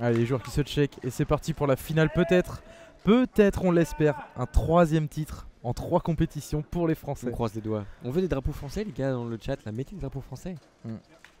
Allez, les joueurs qui se check. Et c'est parti pour la finale, peut-être. Peut-être, on l'espère, un troisième titre en trois compétitions pour les On Français. croise les doigts. On veut des drapeaux français, les gars, dans le chat. Là, mettez des drapeaux français. Mm.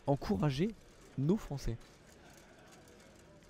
Encouragez nos Français.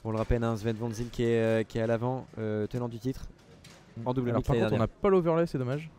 On le rappelle, hein, Sven Van qui est, euh, qui est à l'avant, euh, tenant du titre. En double Alors, par contre, on n'a pas l'overlay, c'est dommage.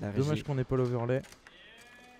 La. Dommage qu'on n'ait pas l'overlay.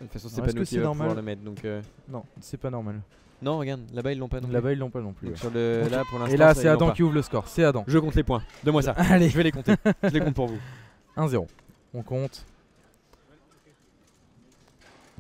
De toute façon, c'est pas nous qui normal pouvoir le mettre. Donc, euh, Non, c'est pas normal. Non, regarde, là-bas ils l'ont pas. non plus. Là-bas, ils l'ont pas non plus. Donc ouais. sur le, Ok. là, pour l'instant. Et là, c'est Adam qui ouvre le score. C'est Adam. Je compte les points. Donne-moi ça. Allez, Je vais les compter. Je les compte pour vous. 1-0. On compte.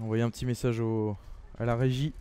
Envoyer un petit message au... à la régie.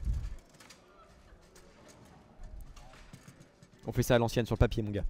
On fait ça à l'ancienne sur le papier, mon gars.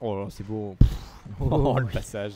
Oh là, là, c'est beau. Oh, le passage.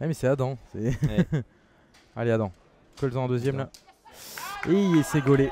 Ouais, mais c'est Adam. Ouais. Allez, Adam. Colle en deuxième là. Et c'est gaulé.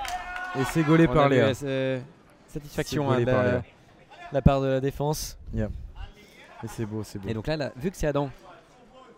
Et c'est gaulé On par Léa. euh, satisfaction hein, volé de par la, Léa. la part de la défense. Et c'est beau, c'est beau. Et donc là, là, vu que c'est Adam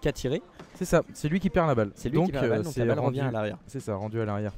qui a tiré, C'est ça, c'est lui qui perd la balle. c'est lui donc, qui perd la balle, euh, donc c'est la balle rendu- revient à l'arrière. C'est ça, rendu à l'arrière.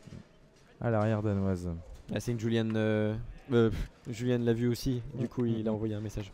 À l'arrière danoise. Là, c'est une Julian. euh, euh, l'a vu aussi, du coup, mm, il a envoyé un message.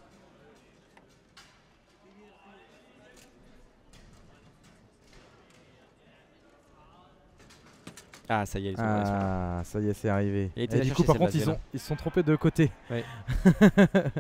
Ah, ça y est, ils sont sont. Ah, ça y est, c'est arrivé. Et du coup, par contre, ils, celle-là. ont, ils se sont trompés de côté. Ouais.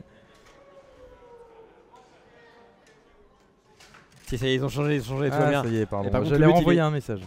Si, ça y est, ils ont changé, ils ont changé, tout Ah, bien. ça y est, pardon. Par contre, il renvoyer est- un message.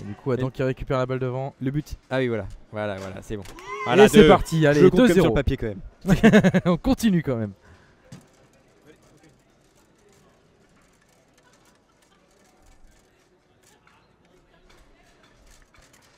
Et du coup, Adam qui récupère la balle devant. Le but. Ah oui, voilà. Voilà, voilà, c'est bon. Voilà, c'est parti, allez, Je le compte comme sur le 2-0. papier quand même. On continue quand même.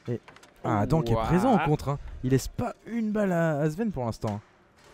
Et ah, Adam qui est présent au contre. hein. Il laisse pas une balle à, à Sven pour l'instant.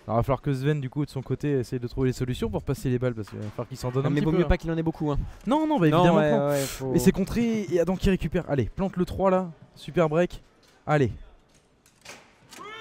Alors, il va falloir que Sven, du coup, de son côté, essaye de trouver les solutions pour passer les balles parce qu'il va falloir qu'il s'en donne Non, un mais petit vaut peu. mieux hein. pas qu'il en ait beaucoup. Hein. Non, non, bah Non, évidemment ouais, pas. ouais, faut- Et c'est contré et Adam qui récupère. Allez, plante le 3 là. Super break. Allez.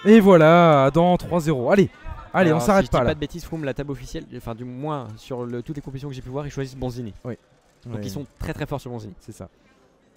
Et voilà, Adam 3-0. Allez, allez, Alors, on s'arrête si pas je dis là. pas de bêtises, Froome, la table officielle, enfin du moins sur le- toutes les compétitions que j'ai pu voir, ils choisissent Bonzini. Donc Ouais, ils sont très très forts sur Bonzini. C'est ça.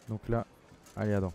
Donc là, allez Adam.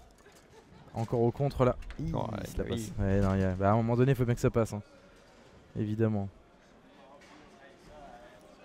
Encore au contre là. Oh, passe. oui. Ouais, non, y a- bah, à un moment donné, il faut bien que ça passe. hein. Évidemment.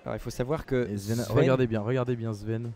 Alors il faut savoir que Et Sven, Sven- regardez bien, regardez bien Sven.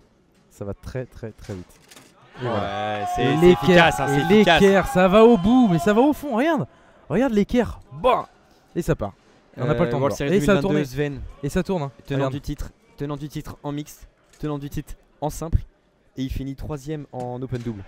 Ça va très très très vite. Et. Ouais, c'est efficace, hein, et l'équerre, ça va au bout, mais ça va au fond, regarde. Regarde l'équerre. Bah Et ça part. On n'a pas le temps de Et ça a 2022, tourné. Sven, Et ça tourne. hein. tenant Regarde. du titre, tenant du titre en mixte, tenant du titre en simple, et il finit troisième en open double.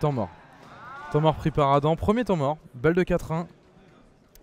Temps mort. Temps mort pris par Adam. Premier temps mort. Balle de 4-1.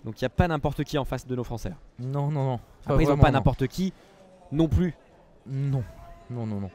Donc il n'y a pas n'importe qui en face de nos Français. Non, non, non. Après ils n'ont pas n'importe qui non plus. Non. Non, non, non.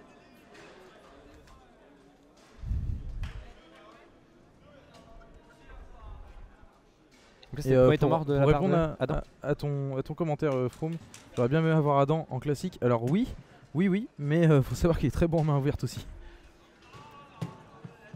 Donc là, euh, pour, mort de pour la part répondre de à, Adam. à- à ton, à ton commentaire, euh, Froome, j'aurais bien aimé avoir Adam en classique. Alors oui, oui, oui, mais euh, faut savoir qu'il est très bon en main ouverte aussi.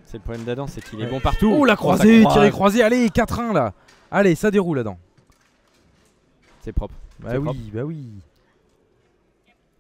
C'est le problème d'Adam, c'est qu'il est bon partout. Oh la croisée, croise. tiré croisé, allez 4-1 là. Allez, ça déroule Adam. C'est propre. Bah oui, propre. bah oui.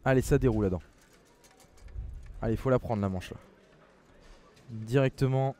Allez, ça déroule Adam. Allez, faut la prendre la manche là. Directement.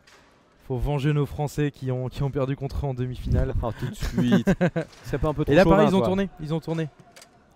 Faut venger nos Français qui ont, qui ont perdu contre eux en demi-finale. Oh, tout de suite. c'est pas un peu trop Et là pareil, ils ont toi. tourné, ils ont tourné.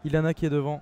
Ilana qui est devant.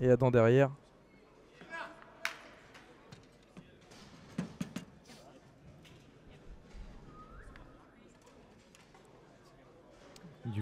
Et Adam derrière.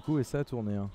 Coup, et ça a tourné. hein.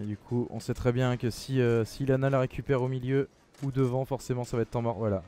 Et du coup, on sait très bien que si, euh, si Ilana la récupère au milieu ou devant, forcément ça va être temps mort. Voilà.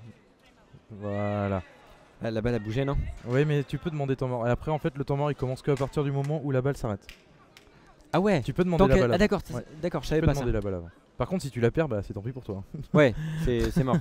Voilà. Ah, la balle a bougé, non? Oui, mais tu peux demander temps mort. Et après, en fait, le temps mort il commence que à partir du moment où la balle s'arrête. Ah ouais? Tu peux demander la balle. ah d'accord, Ouais. d'accord, je Tu savais peux pas ça. demander la balle avant. Par contre, si tu la perds, bah, c'est tant pis pour toi. Ouais, c'est c'est mort.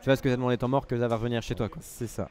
tu vois ce que t'as demandé temps mort que ça va revenir chez toi quoi. c'est ça.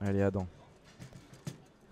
Allez, Adam.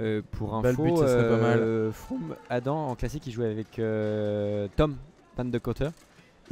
Euh, pour info, but, ça serait pas mal. euh, Froome, Adam en classique il jouait avec euh, Tom Van de Cotter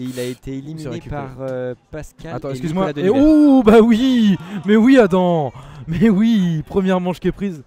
et il a été éliminé récupéré. par euh, Pascal. Attends, et excuse-moi. Nicolas Et Delibert. oh, bah oui Mais oui, Adam Mais oui Première manche qui est prise.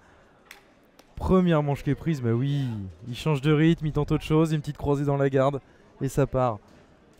Première manche qui est prise, bah oui. Il change de rythme, il tente autre chose, une petite croisée dans la garde. Et ça part.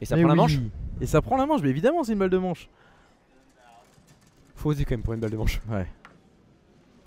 Et ça Mais prend la oui. manche Et ça prend la manche, mais évidemment, c'est une balle de manche. Faut oser quand même pour une balle de manche. Ouais.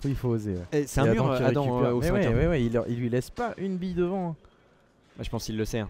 Oui, il faut oser. ouais. C'est un mur, Adam qui Adam, euh, au Mais 5 ouais, ouais, ouais, il, il lui laisse pas une bille devant. hein. Bah, Je pense qu'il le sait. hein.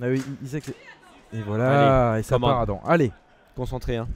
Ah oui, il, il sait que c'est. Et voilà, et ça part Adam. Allez Concentré. Hein.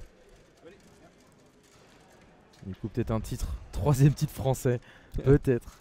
Du coup, peut-être un titre. Troisième titre français. peut-être.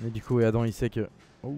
Mais du coup, Adam, il sait que. Oh,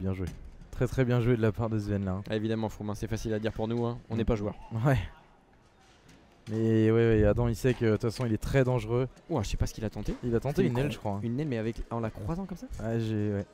bien joué. Très très bien joué de la part de Sven là. hein. Ah, évidemment, Froome, hein, c'est facile à dire pour nous. hein. On n'est pas joueur. Ouais. Mais ouais, ouais, Adam, il sait que de toute façon, il est très dangereux. Ouah, je sais pas ce qu'il a tenté. Il a tenté C'est une aile, je crois. Une naine, mais avec en la croisant comme ça? Ah, j'ai. Ouais.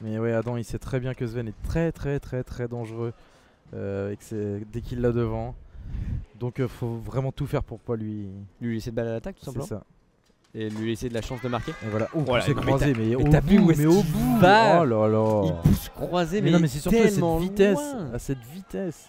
Mais ouais, Adam, il sait très bien que Sven est très très très très dangereux euh, et que c'est dès qu'il l'a devant. Donc, euh, faut vraiment tout faire pour pas lui. Lui laisser de balle à l'attaque, tout C'est simplement. ça. Et lui laisser de la chance de marquer. Et voilà. Oh, Voilà, c'est mais croisé, mais, mais au bout, mais au bout. va? Oh là là. Il pousse croisé, mais, mais non, mais est c'est surtout à cette vitesse. loin. À cette vitesse.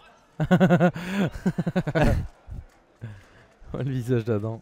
Oh, le visage d'Adam.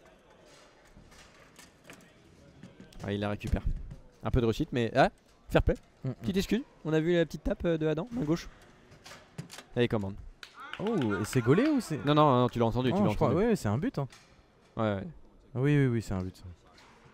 Ah, il la récupère. Un peu de réussite, mais. Ah, fair play. Mm, mm. Petite excuse. On a vu la petite tape euh, de Adam, main gauche. Allez, commande. Oh, et c'est gaulé ou c'est. Non, non, non, tu l'as entendu. Oh, tu l'as je crois- entendu. ouais, ouais, c'est un but. Hein. Ouais, ouais. Oui, oui, oui, c'est un but.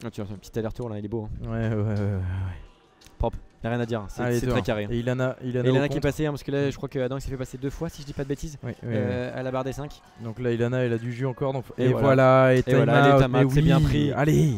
Ah, tu un petit aller-retour là, il est beau. Hein. Ouais, ouais, ouais. ouais, ouais. Y'a rien à dire, hein, c'est très carré. hein. Et Ilana, Ilana, Et au Lana qui est passé, hein, parce que là, je crois que Adam il s'est fait passer deux fois, si je dis pas de bêtises, ouais, ouais. euh, à la barre des 5. Donc là, Ilana, elle a du jus encore. Donc... Et Et, voilà. voilà. et voilà, mais out, c'est bien oui, pris. Allez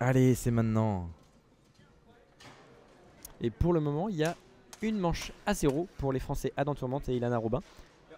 Allez, c'est maintenant. Et pour le moment, il y a une manche à 0 pour les Français Adam Tourmente et Ilana Robin.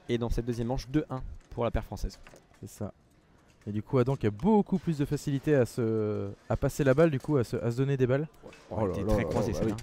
Et dans cette deuxième manche, 2-1 pour la paire française. C'est ça. Et du coup, Adam qui a beaucoup plus de facilité à, se... à passer la balle, du coup, à se, à se donner des balles. Oh, Oh là était là très là croisé celle-là.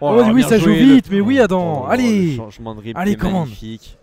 Oh, là, oui, ça joue vite, mais oui, Adam, Oh, allez Le changement de rythme Allez, commande. magnifique.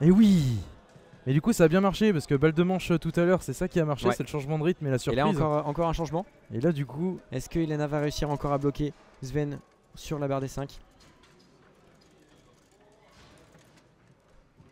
Et oui Mais du coup, ça a bien marché parce que balle de manche euh, tout à l'heure, c'est ça qui a marché, Ouais. c'est le changement de rythme et la Et surprise. là, encore, encore un changement? Et là, du coup, Est-ce que Ilana va réussir encore à bloquer Sven sur la barre des 5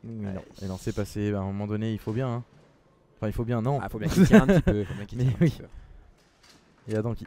mais non. Et non, c'est passé. À un moment donné, il faut bien. hein. Enfin, il faut bien, non. Ah, faut bien qu'il tire un petit peu. Faut bien qu'il Mais tire un oui. petit peu. Et Adam qui.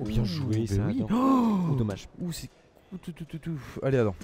Oh, bien Ouh, joué, mais ça, oui. Adam. Oh Oh, dommage. Ouh, c'est. ouh, tout, tout, tout, tout. Allez, Adam.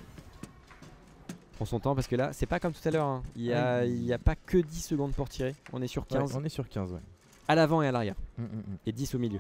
Prends son temps parce que là, c'est pas comme tout à l'heure. hein. Il y a, Aïe. il y a pas que 10 secondes pour tirer. On est sur Ouais, 15 on est sur 15, ouais. à l'avant et à l'arrière. Mm, mm, mm. Et 10 au milieu.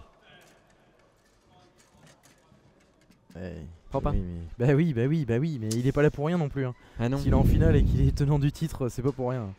Ouais. Prends Oui, mais- Bah oui, bah oui, bah oui, mais il est pas là pour rien non plus. hein. Ah non. S'il est en finale et qu'il est tenant du titre, c'est pas pour rien.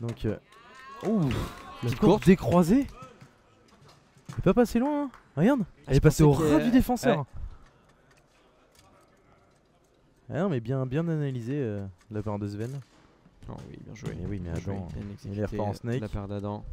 Donc. Euh... Ouh La courte. décroisée Elle est pas passée loin, hein. Regarde Ah, Elle est passée au ras du défenseur ouais. Ah non, mais bien, bien analysé euh, de la part de Sven. Oh oui, bien joué. Mais oui, mais Adam. il est en de snake. La part d'Adam.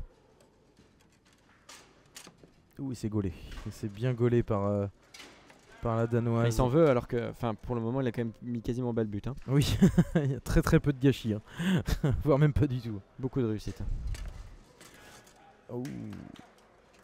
Ouh, il s'est gaulé. Il s'est bien gaulé par, euh, par la danoise. Il s'en veut alors que, enfin, pour le moment, il a quand même mis quasiment bas le but. hein. Oui, il y a très très peu de gâchis. hein. Voire même pas du tout. Beaucoup de réussite. Ouh.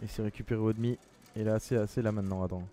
Il s'est récupéré au demi. Et là, c'est c'est là maintenant, Adam.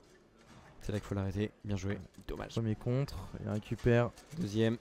C'est là qu'il faut l'arrêter. Bien joué. Dommage. Premier contre, il récupère. Deuxième.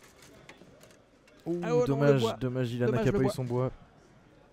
Ouh, Ah oh non, dommage, bois. dommage, qui a pas eu son bois.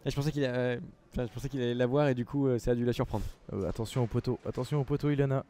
Et je pensais qu'il a, euh, enfin, je pensais qu'il allait l'avoir et du coup, euh, ça a dû la surprendre. Euh, attention au poteau, attention au poteau, Ilana.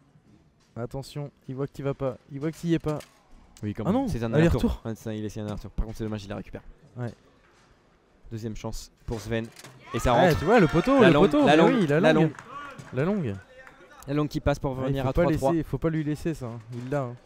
Attention, il voit que tu vas pas, il voit que tu y es pas. Oui, quand Ah non, c'est un aller-retour. Ouais, il essaie un aller-retour. Par contre, c'est dommage, il la récupère. Ouais. Deuxième chance pour Sven. Et ça Ouais, rentre. tu vois, le poteau, La le longue, poteau, la longue, oui, la la longue. La longue. La longue qui passe pour Ouais, il revenir faut à pas 3-3. laisser, faut pas lui laisser ça, hein. il l'a. hein.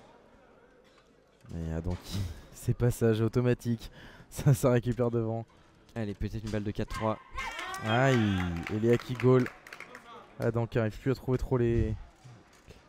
Mais ah, donc, c'est passage automatique. Ça, ça récupère devant. Allez, peut-être une balle de 4-3. Aïe, et Léa qui goal. Adam qui arrive plus à trouver trop les,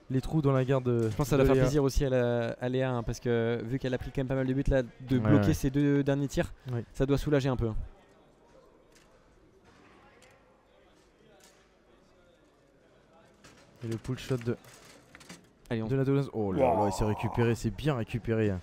les trous dans la garde. Je pense que ça doit faire plaisir aussi à, la, à Léa hein, parce que vu qu'elle a pris quand même pas mal de buts là, de Ouais, bloquer ouais. ses deux derniers tirs, Oui. ça doit soulager un peu. Et le pull shot de, Allez, on de la Doloise. Oh là là, il s'est récupéré, c'est bien récupéré. hein.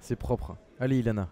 C'est propre. Allez, Ilana.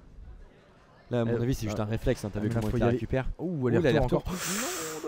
Là, à mon Euh, avis, c'est juste un réflexe. hein, T'as vu comment y la récupère Ouh, elle est encore.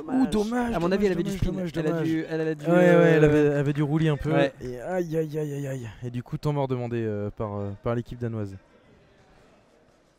Non, Ouh, dommage. À mon avis, elle avait du spin. dommage, elle, a dommage. dû, elle a dû. Ouais, ouais, elle euh, avait, elle avait dû rouler un peu. Ouais. Et aïe, aïe, aïe, aïe, aïe. Et du coup, temps mort demandé euh, par, euh, par l'équipe danoise.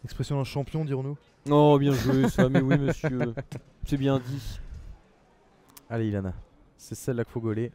Expression d'un champion, dirons-nous. Oh, bien joué ça, mais oui, monsieur. C'est bien dit. Allez, Ilana. C'est celle-là qu'il faut gauler.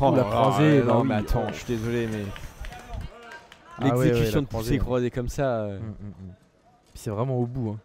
Oh, la croisée, non, mais attends, oh. je suis désolé, mais. Ah L'exécution de ouais. croisé comme ça. euh, mm, mm. Puis c'est vraiment au bout. hein.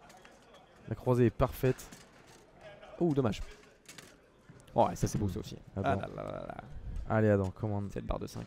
La croisée est parfaite. Oh, dommage. Ouais, ça c'est beau ça aussi. Ah Ah. Allez, Adam, commande. Cette barre de 5.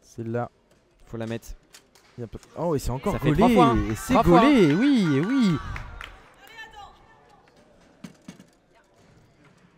Celle-là. Faut la mettre. Oh, et c'est encore fois, hein. Et c'est gaulé, oui, oui.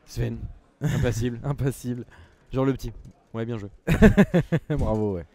Sven. Impassible. Impassible. Genre le petit. Ouais, bien joué. Bravo, ouais.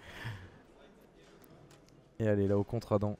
Et allez, là, au contre Adam.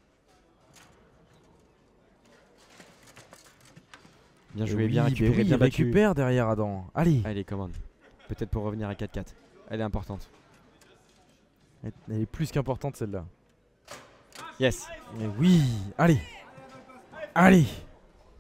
Bien joué, oui, bien récupéré, oui, bien il battu. récupère derrière Adam. Allez. Allez, commande. Peut-être pour revenir à 4-4. Elle est importante. Elle est plus qu'importante celle-là. Yes. Mais oui. Allez. Allez.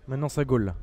Maintenant, ça goal là.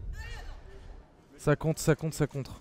Ça compte, ça compte, ça contre.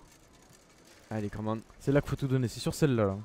Allez, commande. C'est là qu'il faut tout donner. C'est sur celle-là. Là.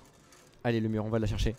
Allez, le mur, on va la chercher.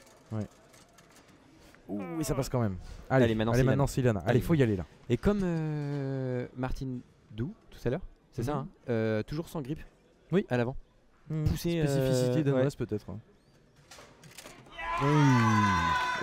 Ouh, et ça passe quand même. Allez, Allez, maintenant, allez, Silana. maintenant Silana. Allez, Allez. faut y aller là. Et comme euh, Martin Dou tout à l'heure, c'est ça, Mhm. hein, euh, toujours sans grippe. Oui. À l'avant. Pousser, euh, Spécificité ouais. danoise peut-être. ouais. Oui.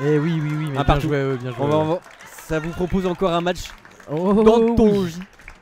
Eh oui, oui, oui, mais bien joué, ouais, bien joué. On va, ouais. on va- Ça vous propose encore un match Oh, dans ton oui.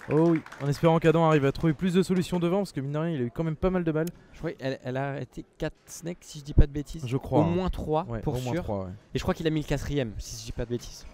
Oh oui, en espérant qu'Adam arrive à trouver plus de solutions devant, parce que mine de rien, il a eu quand même pas mal de balles. Je crois qu'elle elle a arrêté 4 snakes si je dis pas de bêtises. Je crois. Au hein. moins 3 Ouais, pour au moins sûr. ouais. Et je crois qu'il a mis le quatrième si je dis pas de bêtises.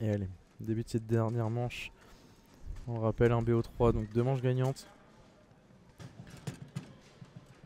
Et allez, début de cette dernière manche. On rappelle un BO3, donc deux manches gagnantes.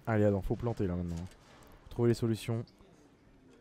Allez, Adam, faut planter là maintenant. Faut trouver les solutions.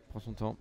Prends son temps.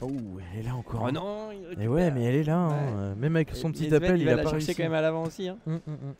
Oh, elle est là encore. Oh hein. non il Et ouais, mais elle est là. hein, Même avec son Et- petit appel, il, va a la pas chercher réussi. quand même à l'avant aussi. Hein. Hum, hum, hum.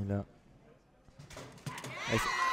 Et là.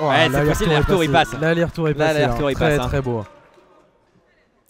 Oh, Ouais, là, fois-ci, l'aller-retour il passe. Là, l'aller-retour est Là, passé. l'aller-retour, hein. il Très passe, très beau.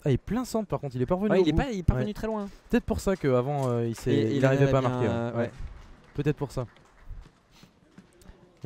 Ah, il est plein centre par contre, il est pas revenu Ouais, il est pas, il est pas Ouais. très loin. Peut-être pour ça qu'avant euh, il, il il arrivait pas à marquer. Peut-être pour ça.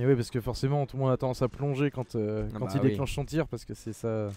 Et oui, parce que forcément, tout le monde a tendance à plonger quand, euh, Ah quand bah il oui. déclenche son tir, parce que c'est ça.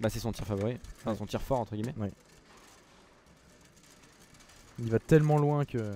Bah, c'est son tir favori. Enfin, son tir fort, entre guillemets. Il va tellement loin que.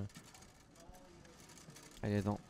Allez, attends.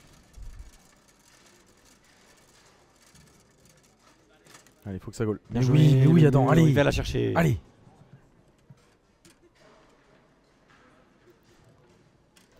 Allez, faut que ça goal. Bien joué, oui, Adam, allez. Il va la chercher. Allez.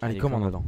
Allez, Allez, commande. Adam.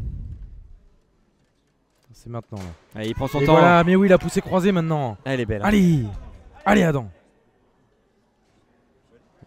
C'est maintenant là. Allez, il prend son Et temps. voilà, mais oui, la poussée croisée maintenant. Elle est belle. hein. Allez Allez Adam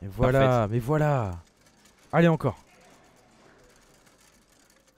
Et voilà, mais voilà Allez encore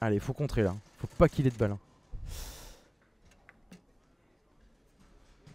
Allez, faut contrer là. Faut pas qu'il ait de balle. hein.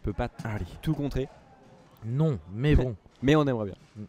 peut pas Allez. tout contrer. Non, mais bon. Mais on aimerait bien.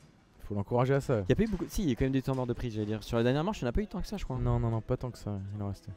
Faut l'encourager à ça. Il y a pas eu beaucoup. Si, il y a quand même des temps morts de prise, j'allais dire. Sur la dernière manche, il n'y en a pas eu tant que ça, je crois. Non, non, non, pas tant que ça. Il en restait.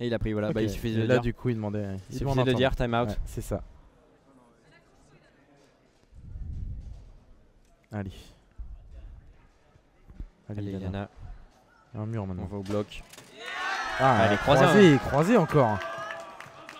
Et il a pris, voilà. Bah, il suffit Et de là, dire. du coup, il demandait. Il demande de dire time out. Ouais, c'est ça. Allez. Allez, Allez, il y en Yana. a. Il y a un mur On maintenant. va au bloc. Ah, elle est croisée, croisée, croisée encore.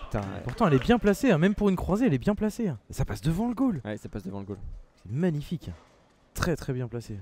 Putain, ouais. Pourtant, elle est bien placée. hein. Même pour une croisée, elle est bien placée. hein. Ça passe devant le goal. Ouais, ça passe devant le goal. C'est magnifique. Très, très bien placé.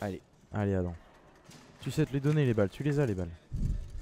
Allez. Allez, Adam. Tu sais te les donner, les balles. Tu les as, les balles.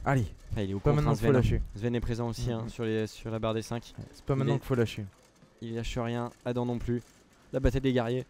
Allez, Ah, il est au pas maintenant hein, qu'il faut hein. lâcher. Sven est présent aussi hein, Mhm. sur, les, sur la barre des 5. Ouais, C'est pas Il maintenant est- qu'il faut lâcher. Il lâche rien. Adam non plus. La bataille des guerriers.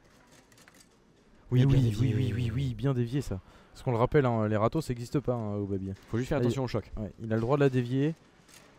Oui, oui, dévié. oui, oui, oui, oui, bien dévié ça. Parce qu'on le rappelle, hein, les râteaux, ça n'existe pas hein, au baby. Faut juste faire attention au choc. Ouais, il a le droit de la dévier.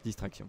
Distraction.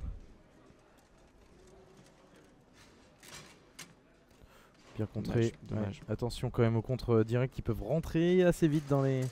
Bien contré. Dommage, Ouais, dommage. Attention quand même aux contre euh, directs qui peuvent rentrer assez vite dans les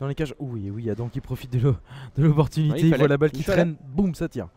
dans les cages. Oui, oui, Adam qui profite de l'o- de l'opportunité. Il il voit la balle qui traîne, boum, ça tire.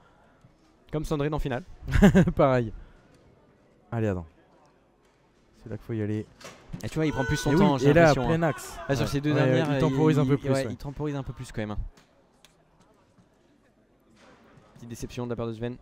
Comme Sandrine en finale. Pareil. Allez, Adam. C'est là qu'il faut y aller. Et tu vois, il prend plus son et, temps, oui, et là, l'impression. hein. plein axe. Ah, sur Ouais. ces deux Ouais, dernières, il temporise un peu plus. ouais. Il temporise un peu plus quand même. hein. Petite déception de la part de Sven.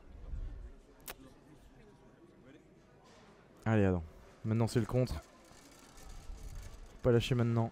Allez, Adam. Maintenant, c'est le contre. Faut pas lâcher maintenant.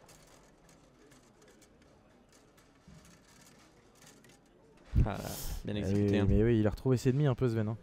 Ah, bien exécuté. hein. Mais oui, il a retrouvé ses demi un peu, Sven. hein.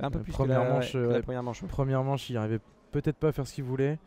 Un peu euh, plus première que la, manche, ouais, que la ouais. première manche. ouais. Première manche, il arrivait peut-être pas à faire ce qu'il voulait.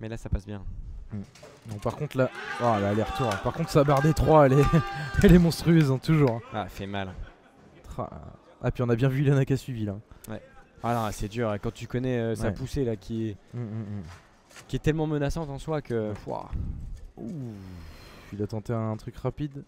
Mais là, ça passe bien. Hmm. par contre là, oh là aller-retour. Par contre sa barre des 3 elle est, elle est monstrueuse hein, toujours. Hein. Ah fait mal. Ah puis on a bien vu Ilana qui a suivi là. Ouais. Ah non c'est dur quand tu connais euh, sa poussée là qui est, hum, hum. qui est tellement menaçante en soi que. Il a tenté un truc rapide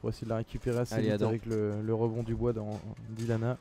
pour essayer de la récupérer assez vite avec le, rebond du bois d'Ilana.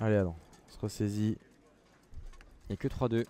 Allez Adam, on se ressaisit. Il n'y a que 3-2.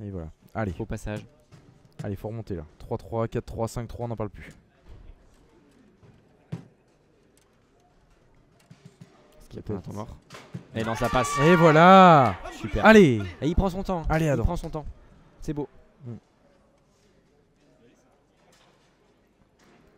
Et voilà. Allez. Au passage. Allez, faut remonter là. 3-3, 4-3, 5-3, on n'en parle plus. Est-ce qu'il y a un temps mort Et non, ça passe. Et voilà Super. Allez Et il prend son temps. Allez, Adam. Il prend son temps. C'est beau. Mm.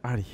Allez.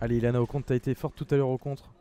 Allez, Ilana au contre, t'as été forte tout à l'heure au contre.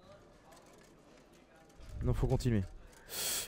Non, faut continuer.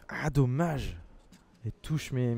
Ah, dommage. Elle touche, mais.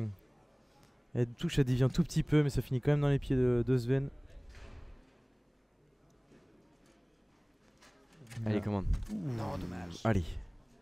Elle touche, elle dévie un tout petit peu, mais ça finit quand même dans les pieds de, Sven. Allez, commande. Non, dommage. Allez.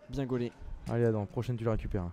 Bien gaulé. Allez, Adam, prochaine, tu la récupères.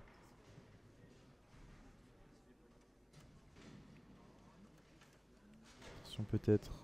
Attention, peut-être.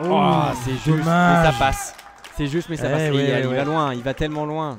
Oh, oh c'est juste, mais ça passe. C'est juste, mais ça passe. Eh il, va loin, il va tellement loin.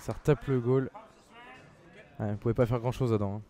Ça retape le goal. Vous pouvez pas faire grand chose dedans. Hein.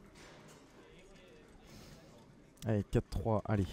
Allez, 4-3, allez.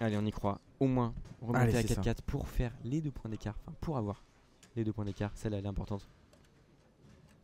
Allez, on y croit. Au moins, remonter à 4-4 pour faire les deux points d'écart. Enfin, pour avoir les deux points d'écart. Celle-là, elle est importante.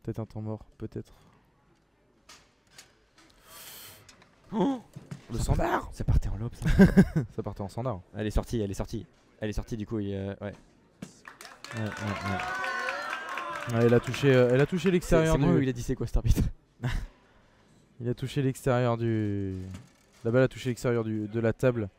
Peut-être un temps mort, peut-être. Oh le standard Ça partait en lobe, ça. ça partait en standard. Elle est sortie, elle est sortie. Elle est sortie, du coup, il, euh, ouais. Ouais, ouais, ouais. elle a touché, euh, elle a touché l'extérieur. C'est du... il a dit c'est quoi cet arbitre? Il a touché l'extérieur du. La balle a touché l'extérieur de la table.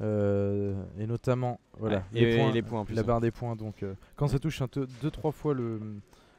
Euh, et notamment voilà les, points, les points la barre des points donc quand ça touche 2-3 fois le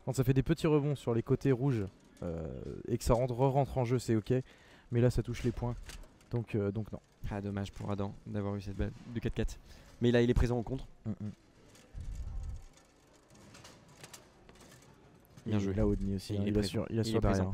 quand ça fait des petits rebonds sur les côtés rouges et que ça rentre, rentre en jeu c'est ok mais là ça touche les points donc, donc non ah dommage pour Adam d'avoir eu cette balle de 4-4 mais là il est présent au contre mm, mm. Bien joué. Là, Odni aussi. Il, hein, il, assure, il assure derrière.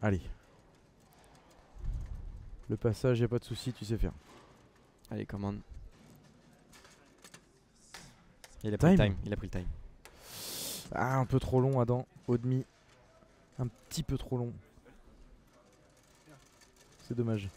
Allez. Le passage, y a pas de souci, tu sais faire. Allez, commande. Il a pris le time. Il a pris le time. Ah, un peu trop long, Adam. Odmi. Un petit peu trop long. C'est dommage.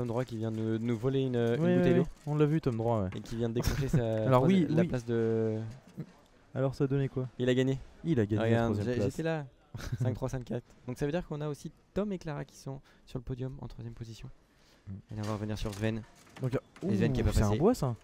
Tom Droit qui vient de nous, voler une, bouteille d'eau. On l'a vu, Tom Droit. Et qui vient de décrocher sa Alors oui, la place de. Alors ça a donné quoi? Il a gagné. Il a gagné. J'étais là. 5-3, 5-4. Donc ça veut dire qu'on a aussi Tom et Clara qui sont sur le podium en troisième position. Mm. Et là on va revenir sur Sven. Donc, Sven qui est pas C'est un bois ça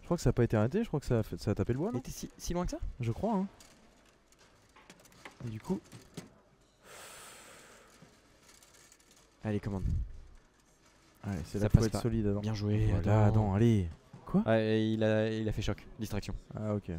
Je crois que ça a pas été arrêté, je crois que ça a, ça a tapé le bois. Était si, si, loin que ça? Je crois. Hein. Et du coup. Allez, commande. Allez, c'est la être solide. Adam. Bien joué. Voilà, Adam, allez. Quoi il, a, il a fait choc, distraction. Ah, ok.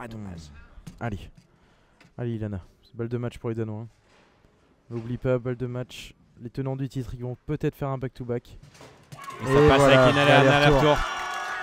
Ah, dommage. Hmm. Allez. Allez, Ilana. Balle de match pour les Danois. Hein. N'oublie pas, balle de match. Les tenants du titre, ils vont peut-être faire un back-to-back. Et, ça passe avec une aller-retour.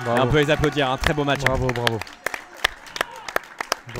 On peut les applaudir, un très beau match. Bravo, bravo.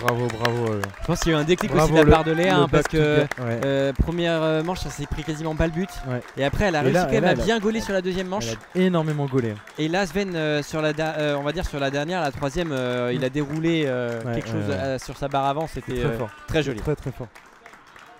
Bravo, bravo. Euh. Je pense qu'il y a eu un déclic aussi de la part de Léa hein, parce que euh, première euh, manche ça s'est pris quasiment pas le but et après elle a réussi quand même à bien gauler sur la deuxième manche. Elle a énormément gaulé. Et là Sven sur la on va dire sur la dernière, la troisième, il a déroulé quelque chose sur sa barre avant, c'était très, très, joli. Très très fort.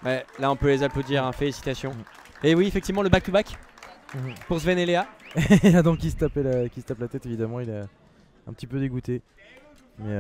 là on peut les applaudir, hein, félicitations. Et oui effectivement le back to back pour Sven et Léa. et donc qui se, la, qui se tape la tête évidemment, il est un petit peu dégoûté. Mais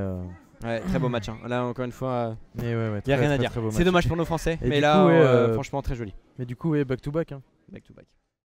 Ouais, très beau match. Hein. Là, encore une fois, il n'y a rien à dire. C'est dommage pour nos Français, mais là, euh, euh, franchement, très joli. Mais du coup, ouais, back to back. Hein. Back to back.